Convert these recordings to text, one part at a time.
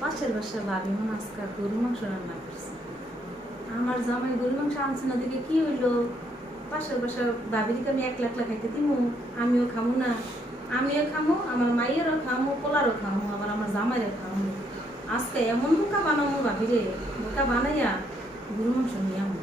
পাশের বাসার ভাবি মনে আজকে গরু মাংস রান্না করছে। আমার জামাই গরু মাংস আনছে না, দেখে কি হইল? পাশের বাসার ভাবিরিকে আমি এক লাখ লাখ খাইতে দিমু, আমিও খামু না। আমিও খামু, আমার মাইয়েরও খামু, পোলারও খামু, আবার আমার জামাইরও খামু। আজকে এমন বোকা বানামু ভাবিরে বোকা বানাইয়া গরু মাংস নিয়ে আমু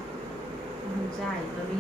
যাই ভাবি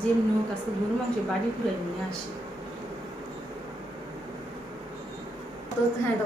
যেমনি হোক আজকে গরু মাংস বাড়ি ঘুরে নিয়ে আসি। তো হ্যাঁ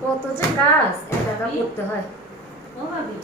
কত যে কাজ একা একা করতে হয় ও ভাবি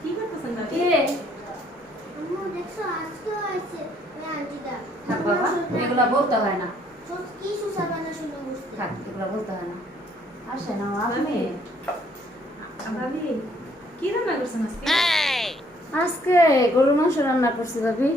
কি করতেছেন ভাবি কে আম্মু দেখছ আজকে হয়েছে ওই আন্টিটা থাক বাবা এগুলা বলতে হয় না সব কি সুসা বানা শুনে বুঝতে থাক এগুলা বলতে হয় না আসে না আপনি ভাবি কি রান্না করছেন আজকে আজকে গরু মাংস রান্না করছি ভাবি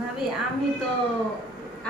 ভাবি আমি তো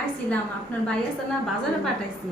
আইছিলাম আপনার ভাই আছে না বাজারে পাঠাইছি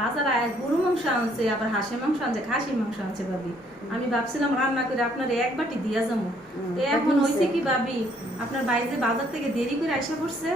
বাজারে আয় গরু মাংস আনছে আবার হাঁসের মাংস আনছে খাসির মাংস আনছে ভাবি। আমি ভাবছিলাম রান্না করে আপনার এক বাটি দিয়া যাব। তো এখন হয়েছে? কি ভাবি আপনার যে বাজার থেকে দেরি করে আইসা পড়ছে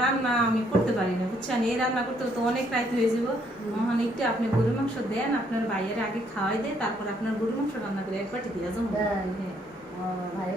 রান্না আমি করতে পারি না বুঝছেন? এই রান্না করতে তো অনেক রাত হয়ে যাব। মহান একটু আপনি গরু মাংস দেন আপনার ভাইয়ের আগে খাওয়াই দেয় তারপর আপনার গরু মাংস রান্না করে এক বাটি দিয়া যাব। হ্যাঁ।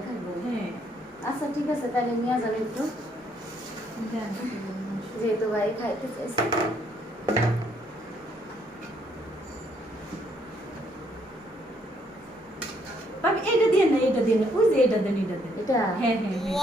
খাইবো। হ্যাঁ। আচ্ছা ঠিক আছে তাহলে নিয়ে যান একটু। যেহেতু ভাই খাইতে চাইছে ভাবি এইটা দিয়ে না এইটা দিয়ে না ওই যে এইটা দেন এইটা দেন। এটা? হ্যাঁ হ্যাঁ হ্যাঁ।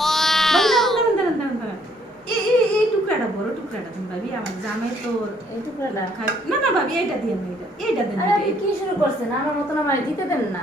দাঁড়ান দাঁড়ান দাঁড়ান দাঁড়ান দাঁড়ান এই এই এই টুকরাটা বড় টুকরাটা দেন ভাবি আমার জামাই তো এই টুকরাটা? খাই- না না ভাবি এইটা দিয়ে না এইটা এইটা দেন আরে এইটা, আপনি এইটা। কি শুরু করছেন? আমার মতন আমার দিতে দেন না।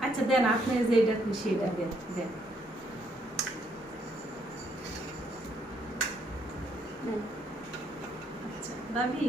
আচ্ছা দেন আপনি যে এটা খুশি এটা দেন দেন। আচ্ছা ভাবি।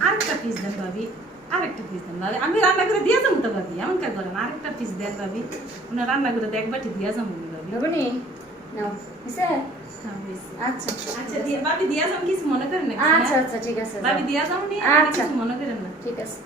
আরেকটা পিস দেন ভাবি। আরেকটা পিস দেন ভাবি। আমি রান্না করে দিয়ে যাব তো ভাবি এমন কাজ করেন আরেকটা পিস দেন ভাবি। ওনার রান্না করে দেখ বাটি দিয়ে যাব ভাবি। নাও হইছে? হ্যাঁ, আচ্ছা আচ্ছা দিয়ে ভাবি দিয়ে যাব কিছু মনে করেন না আচ্ছা আচ্ছা ঠিক আছে ভাবি দিয়ে যাব নি আচ্ছা। কিছু মনে করেন না? ঠিক আছে।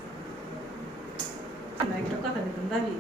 না, একটা কথা দেখুন ভাবি।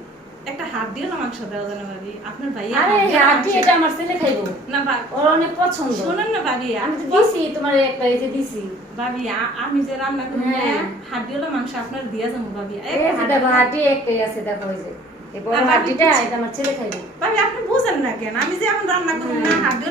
একটা হাত দিয়ে না মাংস দেওয়া যায় না ভাবি? আপনার ভাই আরে হাড্ডি এটা আমার ছেলে খাইবো? না ভাই। ওর অনেক পছন্দ। শোনেন না ভাবি আমি তো দিছি তোমার একটা এই যে দিছি। ভাবি আমি যে রান্না করি হ্যাঁ। হাড্ডিওলা মাংস আপনার দিয়ে যাব ভাবি। এই দেখো হাড্ডি একটাই আছে দেখো ওই যে। এই বড় আর ভাবি হাড্ডিটা কিছু- এটা আমার ছেলে খাইবো। ভাবি আপনি বুঝেন না কেন? আমি যে রান্না করি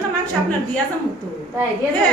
না মাংস আপনার দিয়া যাব তো। দিয়ে দেবে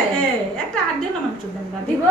একটা হাড্ডিওলা মাংস দেন দিব।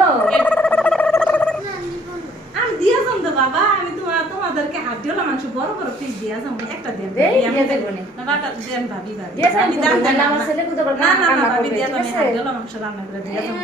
দিয়া যাব তো বাবা আমি তোমার তোমাদেরকে হাড্ডিওলা মাংস বড় বড় পিস দিয়া যাব একটা দেন আমি দিয়ে দেন। দেবো নি। না বাবা দেন ভাবি ভাবি দিয়ে যান দেন, কিন্তু, দেন, না, আমার ছেলে কিন্তু না না না ভাবি দিয়া ঠিক যাব আছে? মাংস রান্না করে দিয়া যাব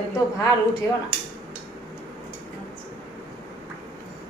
এত ভার উঠেও না।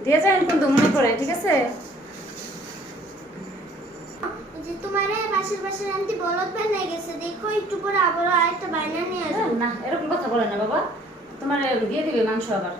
দিয়ে যান কিন্তু মনে করে ঠিক আছে যে তোমার পাশের পাশের আন্টি বলদ বানাই গেছে দেখো একটু পরে আবারও আরেকটা বায়না নিয়ে আসবে না এরকম কথা বলে না বাবা তোমার দিয়ে দিবে মাংস আবার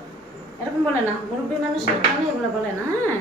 এরকম বলে না মুরব্বী মানুষ কানে এগুলো বলে না হ্যাঁ?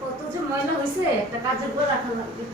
কত যে ময়লা হয়েছে একটা কাজের উপর রাখা লাগবে।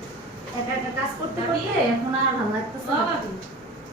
একা একা কাজ করতে? করতে এখন আর ভালো লাগতেছে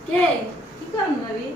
কে? কি করেন ভাবি?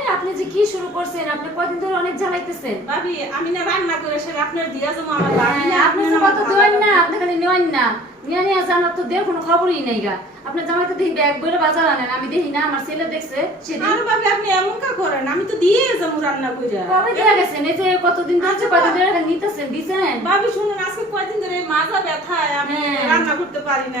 আপনি যে কি শুরু করছেন আপনি কয়দিন ধরে অনেক জ্বালাইতেছেন। ভাবি, আমি না রান্না করে সেটা আপনার দিয়া যাব, আমার ভাবি না, হ্যাঁ, আপনি না তো আমার কত দেন না আপনি খালি নেওয়ান না। নিয়ে নিয়ে আসে আমার তো দেওয়ার কোনো খবরই নেই গা। আপনি জামাইকে দেখি ব্যাগ বাজার আনেন আমি দেখি না আমার ছেলে দেখছে সেদিন। আরে ভাবি, আপনি এমন কা করেন? আমি তো দিয়ে যাব রান্না কইরা। কবে দেয়া গেছেন? এই যে কতদিন ধরে নিতেছেন দিছেন? ভাবি, শুনুন, আজকে কয়দিন ধরে মাজা ব্যথায়, আমি হ্যাঁ। রান্না করতে পারি না।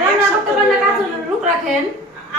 রান্না করতে পারেন না রান্না- রাখেন।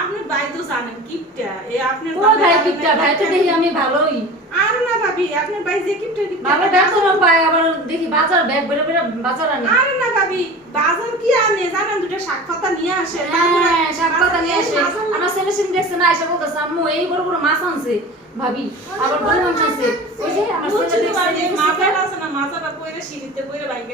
আপনার ভাই তো জানেন কিপটা এ আপনার ও ভাই কিপটা? ভাই তো দেখি আমি ভালোই। আর না ভাবি আপনার ভাই যে কিপটা কিপটা ভালো পায় আবার দেখি বাজার ব্যাগ বেরো বেরো বাজার আনে। আরে না ভাবি বাজার কি আনে? জানেন দুটো শাক পাতা নিয়ে আসে হ্যাঁ শাক পাতা নিয়ে আসে। আমার ছেলে সেদিন দেখছে না এসে বলতেছে আম্মু এই বড় বড় মাছ আনছে। ভাবি আবার মাছ আনছে। ওই যে আমার ছেলে তো ভাবি, দেখছে মাথাটা আছে না, মাথাটা পইরে সিঁড়িতে পইরে বাইকে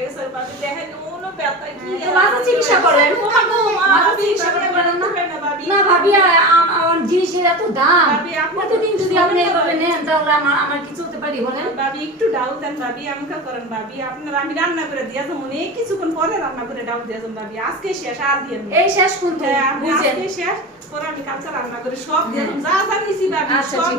গেছে, আর ভাবি দেখেন, ওনো ব্যথা, কি মাথা চিকিৎসা করেন। ও মা গো, মা, মাথা চিকিৎসা করে বলেন না। না, ভাবি। না ভাবি আ- আম- আমার জিনিসের এত দাম ভাবি, যদি আপনি এভাবে নেন তাহলে আমার আমার কিছু হতে পারি বলেন ভাবি, একটু ডাল দেন, ভাবি, আমাকে করেন, ভাবি। আপনার আমি রান্না করে দিয়া যাব, কিছুক্ষণ পরে রান্না করে দিয়া যাব, ভাবি। আজকে শেষ, আর এই শেষ কিন্তু হ্যাঁ, আজকে শেষ, পরে আমি কালকে রান্না করে সব দিয়া। যা যা নিছি, ভাবি, আচ্ছা, সব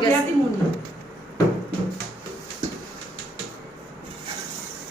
দিয়া। দিমুনি।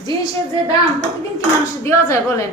জিনিসের যে দাম প্রতিদিন কি মানুষ দেওয়া যায় বলেন?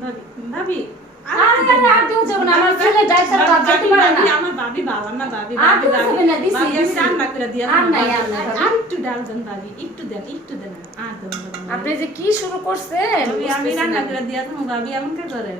ভাবি ভাবি না, আমার ছেলে ডাইসার বাদ পারে না। আমার ভাবি ভালো না কেউ ভাবি যাবে না, দিছি, আমি দিছি। রান্না করে দিয়ে আর নাই, আর নাই, আর একটু ডাল দেন ভাবি একটু দেন একটু দেন। আর দেন আপনি যে কি শুরু করছেন আমি রান্না করে দিয়ে আসব, ভাবি এমন কে করে?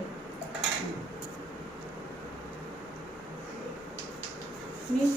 মিস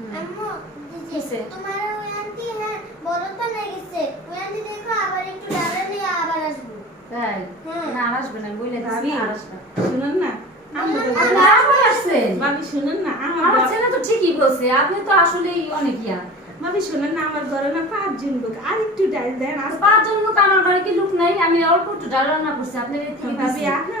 আম্মু দিদি তোমার ওই আন্টি হ্যাঁ বলদ বানাই গেছে। ওই আন্টি দেখো আবার একটু ডালা দিয়ে আবার আসব। তাই? হ্যাঁ। না আর আসবে না বলে দিছি আর আসবে শুনুন না ভাবি শুনুন না আমার আমার ছেলে তো ঠিকই বলছে আপনি তো আসলেই অনেক ইয়া। ভাবি শুনুন না আমার ঘরে না পাঁচজন লোক। আর একটু ডাল দেন আর পাঁচজন লোক আমার ঘরে কি লোক নাই? আমি অল্প একটু ডাল রান্না করছি আপনার ভাবি আপনার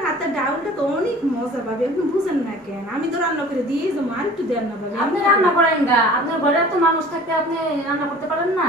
হাতের ডাউলটা তো অনেক মজা ভাবি আপনি বুঝেন না কেন? আমি তো রান্না করে দিয়ে যাব আর একটু দেন না ভাবি। আপনি রান্না করেন গা আপনার ঘরে এত মানুষ থাকতে আপনি রান্না করতে পারেন না।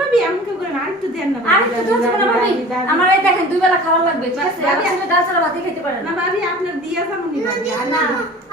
ভাবি এমন কেউ করেন আর একটু দেন না আর একটু ধরতে পারেন ভাবি, আমার এই দেখেন দুই বেলা খাওয়া লাগবে ঠিক আছে? ভাবি, আমার ডাল ছাড়া ভাতই খেতে পারে না। না ভাবি আপনার দিয়ে যাব নি না ভাবি না না।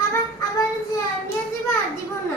আবার আবার যে নিয়ে যাবা আর দিব না।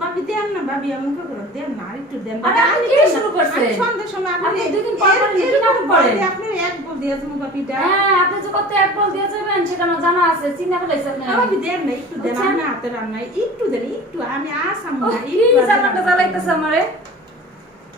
ভাবি দেন না ভাবি এমন করেন দেন না আর একটু দেন। আরে আপনি কি শুরু করছেন? সন্ধ্যার সময় আপনি আপনি দুদিন পর পর কি নাটক করেন? আপনি এক বল দিয়ে যাব ভাবিটা হ্যাঁ আপনি যে কত এক বল দিয়ে যাবেন সেটা আমার জানা আছে চিন্তা ফেলাইছে আপনি ভাবি দেন না একটু দেন বুঝছেন? আপনি হাতে রান্না একটু দেন একটু আমি আসাম না একটু রান্না জ্বালাইতেছে। আমারে?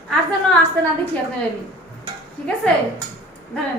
আর যেন আসতে না দেখি আপনার ঠিক আছে? ধরেন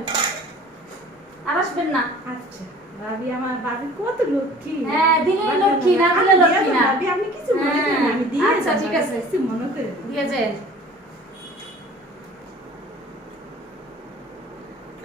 আর আসবেন না। আচ্ছা ভাবি আমার ভাবি কত লক্ষ্মী? হ্যাঁ, দিলেই লক্ষ্মী, না দিলে আমি লক্ষ্মী দিয়ে না। ভাবি আপনি কিছু মনে হ্যাঁ, করেন আমি দিয়ে আচ্ছা, ঠিক আছে। কিছু মনে করেন দিয়ে যায়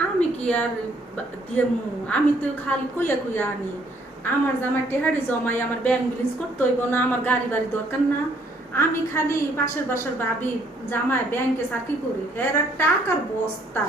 আমি কি আর দিয়েমু আমি তো খালি কইয়া কইয়া আনি। আমার জামাই টেহারি জমাই আমার ব্যাংক ব্যালেন্স করতে হইব না আমার গাড়ি বাড়ি দরকার না। আমি খালি পাশের বাসার ভাবি জামায় ব্যাংকে চাকরি করি। এরা টাকার বস্তা।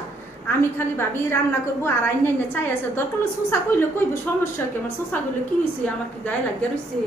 আমি খালি ভাবি, রান্না করব আর আইনে চাই আছে। দরকার সুসা কইলে কইবে, সমস্যা কি? আমার সুসা কইলে কি হয়েছে আমার কি গায়ে লাগিয়ে রয়েছে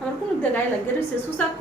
আমার কোনো দিকে গায়ে লাগিয়ে রয়েছে সুসা ক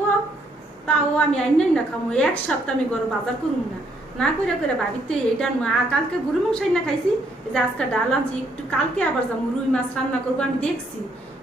তাও আমি না খামো। এক সপ্তাহ আমি গরম বাজার করুম না। না করে করে ভাবিতে এটা মা কালকে গরু মাংস না খাইছি। যে আজকে ডাল আনছি, একটু কালকে আবার যাব রুই মাছ রান্না করব, আমি দেখছি।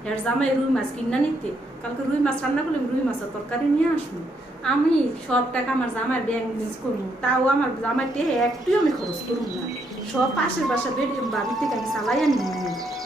এর জামাই রুই মাছ কিনা নিতে, কালকে রুই মাছ রান্না করলে রুই মাছের তরকারি নিয়ে আসব। আমি সব টাকা আমার জামার ব্যাংক ইউজ করব, তাও আমার জামার টেহে একটু আমি খরচ করুন না। সব পাশের বাসা বেরিয়ে বাড়ি থেকে আমি চালাই আনি।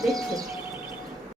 দেখে।